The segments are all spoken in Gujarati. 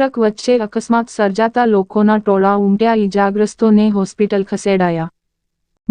ટ્રક વચ્ચે અકસ્માત સર્જાતા લોકોના ટોળા ઉમટ્યા, ઈજાગ્રસ્તોને હોસ્પિટલ ખસેડાયા.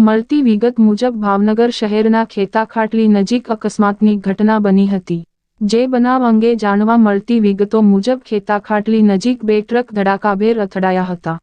મળતી વિગત મુજબ, ભાવનગર શહેરના ખેતાખાટલી નજીક અકસ્માતની ઘટના બની હતી. જે બનાવ અંગે જાણવા મળતી વિગતો મુજબ, ખેતાખાટલી નજીક બે ટ્રક ધડાકાભેર અથડાયા હતા.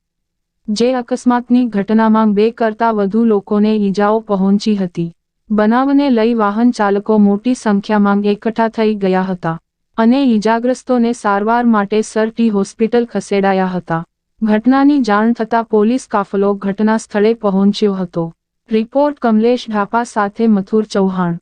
જે અકસ્માતની ઘટનામાં બે કરતા વધુ લોકોને ઈજાઓ પહોંચી હતી. બનાવને લઈ વાહન ચાલકો મોટી સંખ્યામાં એકઠા થઈ ગયા હતા. અને ઈજાગ્રસ્તોને સારવાર માટે સરટી હોસ્પિટલ ખસેડાયા હતા. ઘટનાની જાણ થતાં પોલીસ કાફલો ઘટના સ્થળે પહોંચ્યો હતો. રિપોર્ટ કમલેશ ઢાપા સાથે મથુર ચૌહાણ.